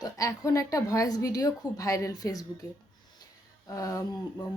তো এখন একটা ভয়েস ভিডিও খুব ভাইরাল ফেসবুকে।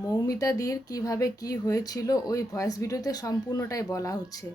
মৌমিতাদির কীভাবে কি হয়েছিল, ওই ভয়েস ভিডিওতে সম্পূর্ণটাই বলা হচ্ছে।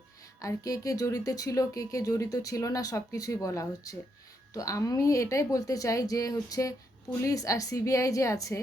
আর কে কে জড়িত ছিল, কে কে জড়িত ছিল না সব কিছুই বলা হচ্ছে। তো আমি এটাই বলতে চাই যে হচ্ছে পুলিশ আর সিবিআই যে আছে,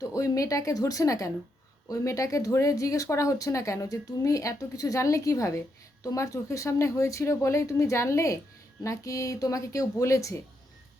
তো ওই মেয়েটাকে ধরছে না কেন? ওই মেয়েটাকে ধরে জিজ্ঞেস করা হচ্ছে না কেন? যে তুমি এত কিছু জানলে কীভাবে? তোমার চোখের সামনে হয়েছিল বলেই তুমি জানলে, নাকি তোমাকে কেউ বলেছে?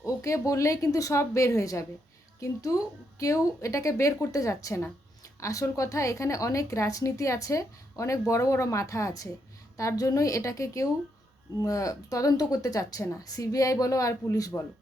ওকে বললেই কিন্তু সব বের হয়ে যাবে। কিন্তু কেউ এটাকে বের করতে যাচ্ছে না। আসল কথা, এখানে অনেক রাজনীতি আছে, অনেক বড় বড় মাথা আছে। তার জন্যই এটাকে কেউ তদন্ত করতে চাচ্ছে না। সিবিআই বলো আর পুলিশ বলো।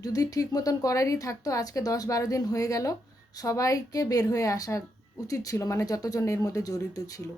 যদি ঠিক মতন করারই থাকতো, আজকে দশ বারো দিন হয়ে গেল, সবাইকে বের হয়ে আসা উচিত ছিল মানে যতজন এর মধ্যে জড়িত ছিল।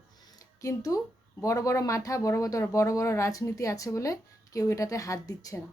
কিন্তু বড় বড় মাথা, বড় বড় বড় বড় রাজনীতি আছে বলে কেউ এটাতে হাত দিচ্ছে না।